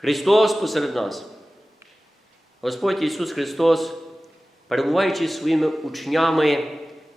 Христос посеред нас. Господь Ісус Христос, перебуваючи своїми учнями,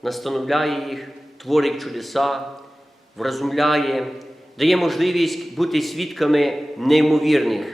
настановляє їх, творить чудеса, вразумляє, дає можливість бути свідками неймовірних,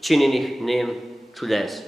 вчинених ним чудес.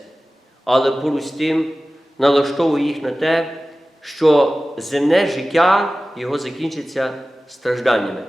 Але поруч з тим налаштовує їх на те, що земне життя його закінчиться стражданнями.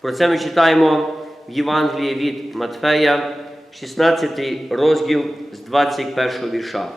Про це ми читаємо в Євангелії від Матфея, 16 розділ з 21 вірша.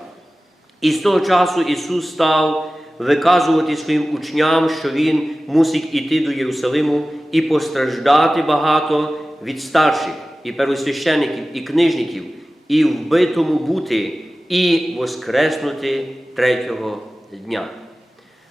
І з того часу Ісус став виказувати своїм учням, що Він мусить іти до Єрусалиму і постраждати багато від старших, і первосвящеників, і книжників, і вбитому бути, і воскреснути третього дня.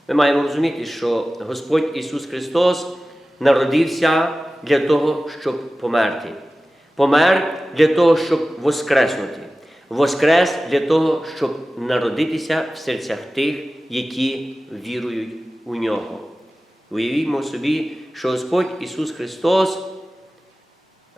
Ми маємо розуміти, що Господь Ісус Христос народився для того, щоб померти. Помер для того, щоб воскреснути. Воскрес для того, щоб народитися в серцях тих, які вірують у нього. Уявімо собі, що Господь Ісус Христос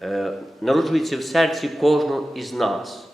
е, народжується в серці кожного із нас.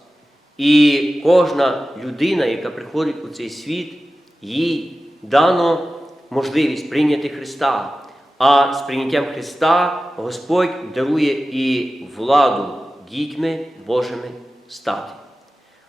І кожна людина, яка приходить у цей світ, їй дано можливість прийняти Христа. А з прийняттям Христа Господь дарує і владу дітьми Божими стати.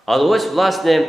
Але ось, власне,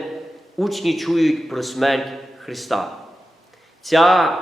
учні чують про смерть Христа. Ця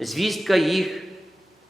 звістка їх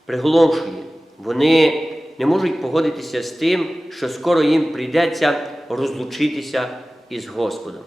приголомшує. Вони не можуть погодитися з тим, що скоро їм прийдеться розлучитися із Господом.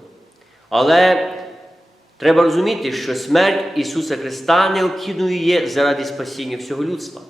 Але треба розуміти, що смерть Ісуса Христа необхідною є заради спасіння всього людства.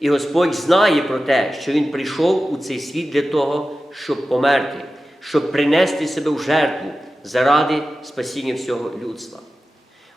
І Господь знає про те, що Він прийшов у цей світ для того, щоб померти, щоб принести себе в жертву заради спасіння всього людства.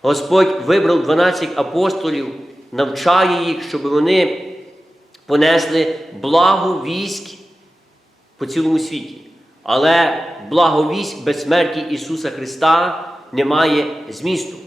Господь вибрав 12 апостолів, навчає їх, щоб вони понесли благовість по цілому світі. Але благовість безсмерті Ісуса Христа не має змісту.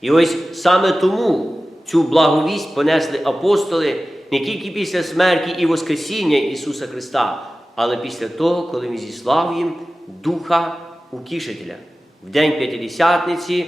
І ось саме тому цю благовість понесли апостоли не тільки після смерті і Воскресіння Ісуса Христа, але після того, коли Він зіслав їм Духа Утішителя. В День П'ятидесятниці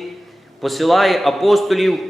посилає апостолів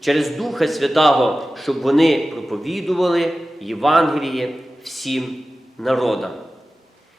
через Духа Святого, щоб вони проповідували Євангеліє всім народам.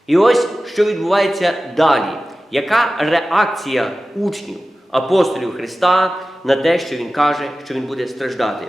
І ось що відбувається далі. Яка реакція учнів, апостолів Христа на те, що Він каже, що Він буде страждати?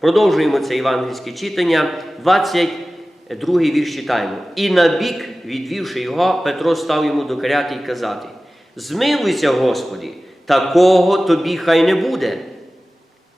Продовжуємо це євангельське читання, 22 вірш читаємо. І набік, відвівши його, Петро став йому докоряти і казати: Змилуйся, Господі, такого тобі хай не буде.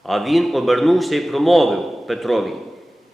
А він обернувся і промовив Петрові: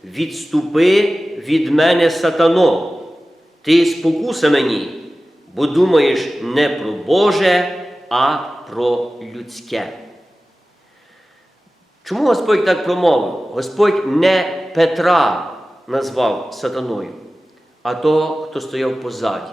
Відступи від мене, сатано, ти спокуса мені, бо думаєш не про Боже, а про людське. Чому Господь так промовив? Господь не Петра назвав сатаною, а того, хто стояв позаді,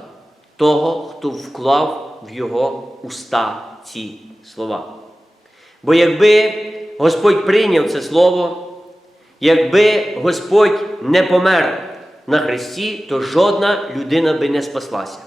того, хто вклав в його уста ці слова. Бо якби Господь прийняв це слово, якби Господь не помер на Христі, то жодна людина би не спаслася.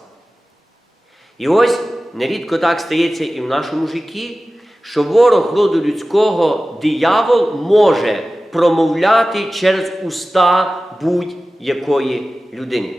І ось нерідко так стається і в нашому житті, що ворог роду людського диявол може промовляти через уста будь-якої людини.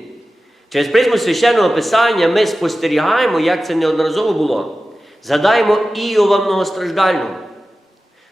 Через призму священного Писання ми спостерігаємо, як це неодноразово було. Згадаємо Іова многостраждального.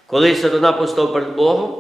Коли сатана постав перед Богом,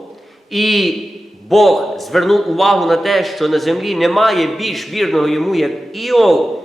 і Бог звернув увагу на те, що на землі немає більш вірного йому, як Іов,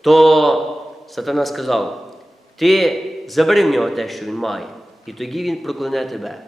то сатана сказав: Ти забери в нього те, що він має, і тоді він прокляне тебе.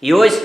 І ось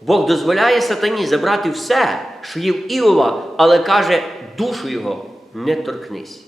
Бог дозволяє сатані забрати все, що є в Іова, але каже, душу його не торкнись.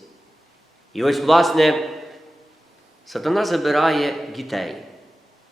І ось, власне, сатана забирає дітей,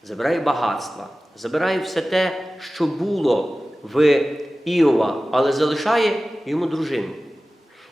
забирає багатства, забирає все те, що було в Іова, але залишає йому дружину.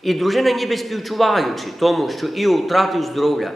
І дружина, ніби співчуваючи тому, що Іов втратив здоров'я,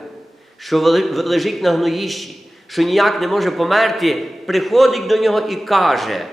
що лежить на гноїщі, що ніяк не може померти, приходить до нього і каже: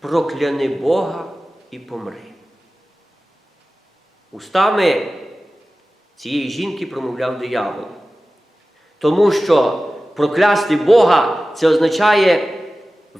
прокляни Бога і помри. Устами цієї жінки промовляв диявол. Тому що проклясти Бога це означає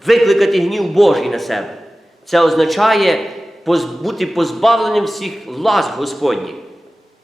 викликати гнів Божий на себе. Це означає бути позбавленим всіх ласк Господніх.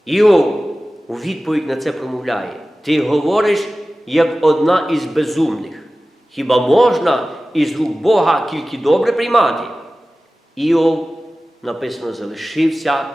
Іов у відповідь на це промовляє: Ти говориш, як одна із безумних. Хіба можна із рук Бога тільки добре приймати? Іов, написано, залишився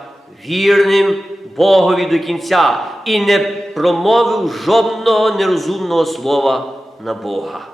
вірним Богові до кінця і не промовив жодного нерозумного слова на Бога.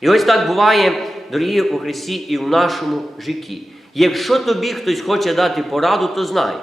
І ось так буває, дорогі у Христі, і в нашому житті. Якщо тобі хтось хоче дати пораду, то знай,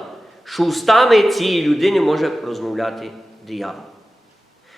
що устами цієї людини може розмовляти диявол.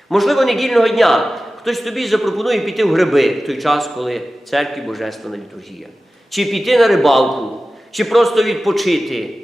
Можливо, недільного дня хтось тобі запропонує піти в гриби в той час, коли церкві божественна літургія, чи піти на рибалку, чи просто відпочити.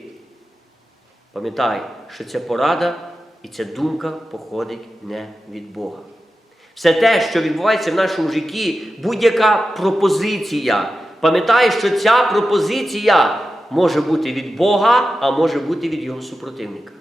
Пам'ятай, що ця порада і ця думка походить не від Бога. Все те, що відбувається в нашому житті, будь-яка пропозиція. Пам'ятай, що ця пропозиція може бути від Бога, а може бути від його супротивника.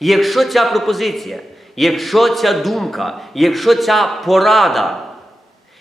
Якщо ця пропозиція, якщо ця думка, якщо ця порада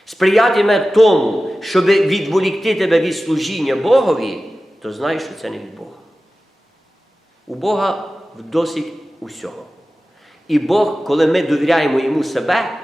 сприятиме тому, щоб відволікти тебе від служіння Богові, то знай, що це не від Бога. У Бога досить усього. І Бог, коли ми довіряємо йому себе,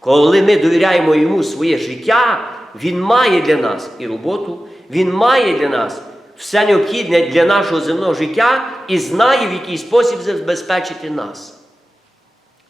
коли ми довіряємо йому своє життя, Він має для нас і роботу, Він має для нас все необхідне для нашого земного життя і знає, в який спосіб забезпечити нас.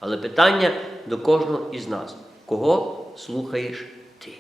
Але питання до кожного із нас: кого слухаєш ти?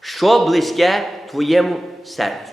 Що близьке твоєму серцю?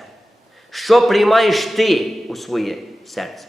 Що приймаєш ти у своє серце?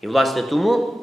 І, власне, тому,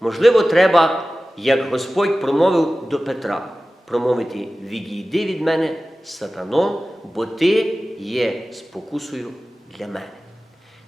можливо, треба, як Господь промовив до Петра, промовити: відійди від мене, сатано, бо ти є спокусою для мене.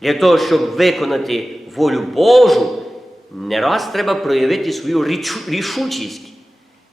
Для того, щоб виконати волю Божу, не раз треба проявити свою рішучість,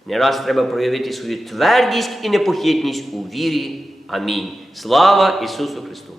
не раз треба проявити свою твердість і непохитність у вірі. Амінь. Слава Ісусу Христу!